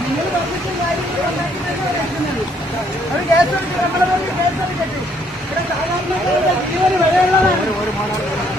നിങ്ങൾ പറഞ്ഞിട്ട് കാര്യങ്ങൾ ഉണ്ടാക്കുന്നതല്ലേ നടക്കുന്നത് അത് കേസ് എടുത്ത് നമ്മളെ പറഞ്ഞ് കേസ് എടുക്കട്ടെ ഇവിടെ സാധാരണക്കാരുടെ ജീവന് വിലയുള്ളതാണ്.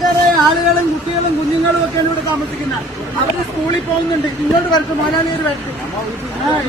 സാധാരണക്കാരായ ആളുകളും കുട്ടികളും കുഞ്ഞുങ്ങളും ഒക്കെ ഇവിടെ താമസിക്കുന്നത് അവർ സ്കൂളിൽ പോകുന്നുണ്ട്. ഇങ്ങോട്ട് വരട്ടെ മോനാളിയൊരു വരട്ടെ.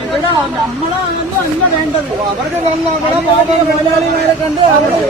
ഇവിടെ നമ്മളൊന്നും അല്ല വേണ്ടത്. അവർക്ക് മോനാളിമാരെ കണ്ട് അങ്ങനെ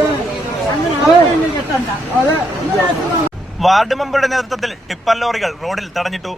വാർഡ് മെമ്പറുടെ നേതൃത്വത്തിൽ ടിപ്പർ ലോറികൾ റോഡിൽ തടഞ്ഞിട്ടു.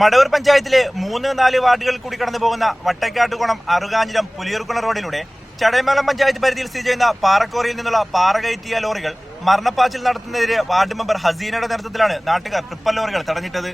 മടവൂർ പഞ്ചായത്തിലെ മൂന്ന് നാല് വാർഡുകൾ കൂടി കടന്നു പോകുന്ന വട്ടക്കാട്ടുകുളം അറുകാഞ്ഞിരം പുലിയൂർക്കുളം റോഡിലൂടെ ചടയമംഗലം പഞ്ചായത്ത് പരിധിയിൽ സ്ഥിതി ചെയ്യുന്ന പാറക്കോറിയിൽ നിന്നുള്ള പാറ കയറ്റിയ ലോറികൾ മരണപ്പാച്ചിൽ നടത്തുന്നതിരെ വാർഡ് മെമ്പർ ഹസീനയുടെ നേതൃത്വത്തിലാണ് നാട്ടുകാർ ട്രിപ്പൽ ലോറികൾ തടഞ്ഞിട്ടത്.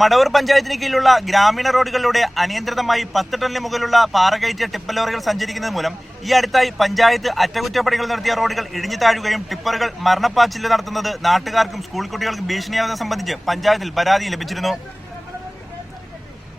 മടവൂർ പഞ്ചായത്തിന് കീഴിലുള്ള ഗ്രാമീണ റോഡുകളിലൂടെ അനിയന്ത്രിതമായി പത്ത് ടണ്ണിന് മുകളിലുള്ള പാറ കയറ്റിയ ടിപ്പർ ലോറികൾ സഞ്ചരിക്കുന്നത് മൂലം ഈ അടുത്തായി പഞ്ചായത്ത് അറ്റകുറ്റപ്പണികൾ നടത്തിയ റോഡുകൾ ഇടിഞ്ഞു താഴുകയും ടിപ്പറുകൾ മരണപ്പാച്ചിൽ നടത്തുന്നത് നാട്ടുകാർക്കും സ്കൂൾ കുട്ടികൾക്കും ഭീഷണിയാവുന്നത് സംബന്ധിച്ച് പഞ്ചായത്തിൽ പരാതി ലഭിച്ചിരുന്നു.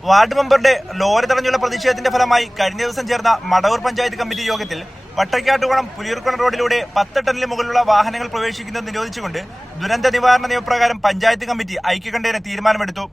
വാർഡ് മെമ്പറുടെ ലോറി തടഞ്ഞുള്ള പ്രതിഷേധത്തിന്റെ ഫലമായി കഴിഞ്ഞ ദിവസം ചേർന്ന മടവൂർ പഞ്ചായത്ത് കമ്മിറ്റി യോഗത്തിൽ വട്ടക്കാട്ടുകുളം പുലിയൂർക്കുളം റോഡിലൂടെ പത്ത് ടണ്ണിന് മുകളിലുള്ള വാഹനങ്ങൾ പ്രവേശിക്കുന്നത് നിരോധിച്ചുകൊണ്ട് ദുരന്ത നിവാരണ നിയമപ്രകാരം പഞ്ചായത്ത് കമ്മിറ്റി ഐക്യകണ്ഠേന തീരുമാനമെടുത്തു.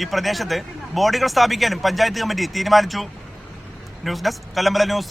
ഈ പ്രദേശത്ത് ബോർഡുകൾ സ്ഥാപിക്കാനും പഞ്ചായത്ത് കമ്മിറ്റി തീരുമാനിച്ചു. News desk Kallambala news.